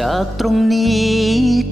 จากตรงนี้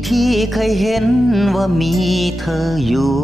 ที่เคยเห็นว่ามีเธออยู่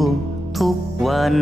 ทุกวัน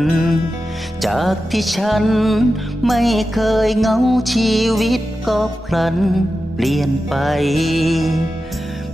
จากที่ฉันไม่เคยเงาชีวิตก็พลันเปลี่ยนไป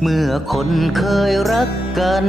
เมื่อคนเคยรักกัน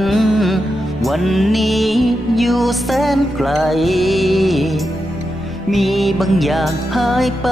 วันนี้อยู่แสนไกล มีบางอย่างหายไป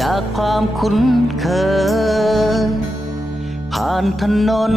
จากความคุ้นเคยานถนน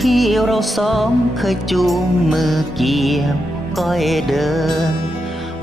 ที่เราสองเคยจูงมือเกี่ยวก้อยเดิน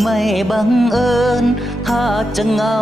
ไม่บังเอิญ ถ้าจะเหงา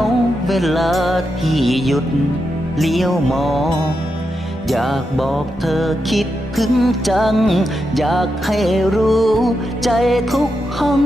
เวลาที่หยุดเลี้ยวมองอยากบอกเธอคิดถึงจัง อยากให้รู้ใจทุกห้อง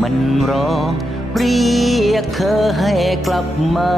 มันร้องเรียกเธอให้กลับมา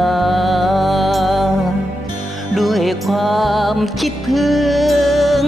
ด้วยความคิดถึง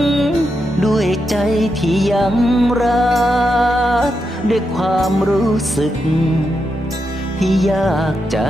ด้วยใจที่ยังรัก ด้วยความรู้สึก ที่ยากจะ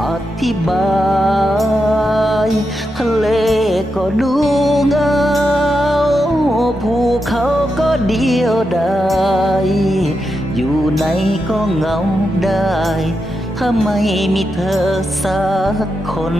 อธิบายทะเลก็ดูเงาภูเขาก็เดียวดายอยู่ไหนก็เหงาได้ ถ้าไม่มีเธอสักคน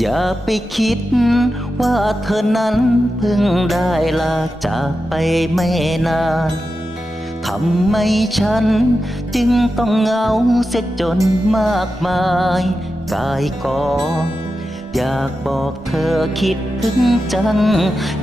อย่าไปคิดว่าเธอนั้นเพิ่งได้ลาจากไปไม่นานทำไมฉันจึงต้องเหงาเสียจนมากมายกายกออยากบอกเธอคิดถึงจัง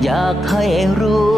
อยากให้รู้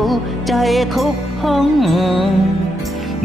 ใจทุกห้อง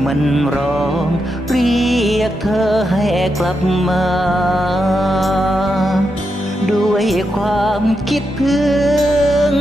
มันร้องเรียกเธอให้กลับมา ด้วยความคิดถึง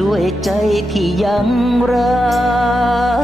ด้วยใจที่ยังรั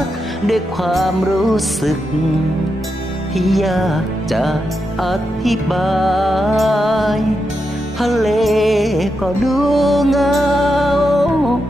ก ด้วยความรู้สึก ที่ยากจะอธิบาย ทะเลก็ดูเงา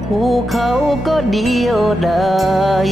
ภูเขาก็เดียวดาย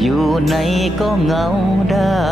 อยู่ไหนก็เงาได้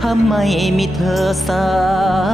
ถ้าไม่มีเธอสั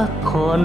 กคน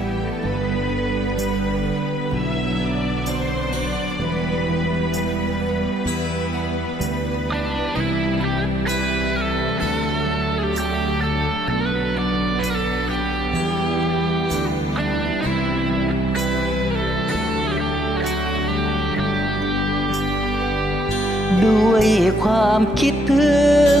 ด้วยความคิดถึง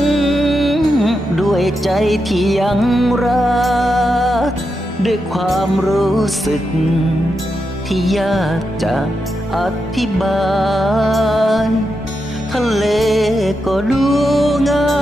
ด้วยใจที่ยังรัก ด้วยความรู้สึก ที่ยากจะอธิบาย ทะเลก็ดูเงา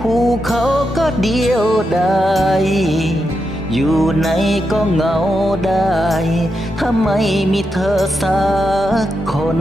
ภูเขาก็เดียวดายอยู่ไหนก็เหงาได้ ถ้าไม่มีเธอสักคน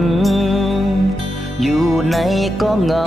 อยู่ไหนก็เหงา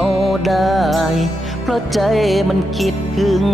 ได้ เพราะใจมันคิดถึง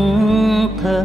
เธอ